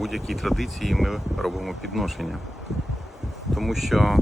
будь-якій традиції ми робимо підношення. Тому що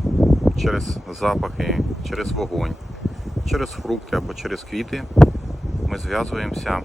через запахи, через вогонь, через фрукти або через квіти ми зв'язуємося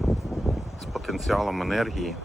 з потенціалом енергії,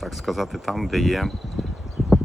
так сказати, там, де є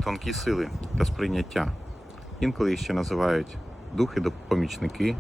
тонкі сили для сприйняття. Інколи їх ще називають духи, помічники,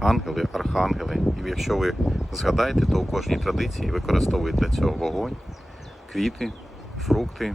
ангели, архангели. І якщо ви згадаєте, то у кожній традиції використовують для цього вогонь, квіти, фрукти,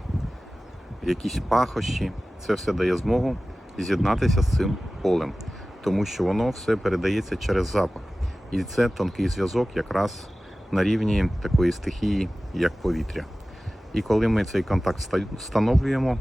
якісь пахощі. Це все дає змогу з'єднатися з цим полем, тому що воно все передається через запах. І це тонкий зв'язок якраз на рівні такої стихії, як повітря. І коли ми цей контакт встановлюємо,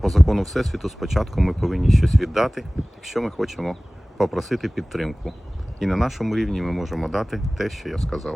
по закону Всесвіту спочатку ми повинні щось віддати, якщо ми хочемо попросити підтримку. І на нашому рівні ми можемо дати те, що я сказав.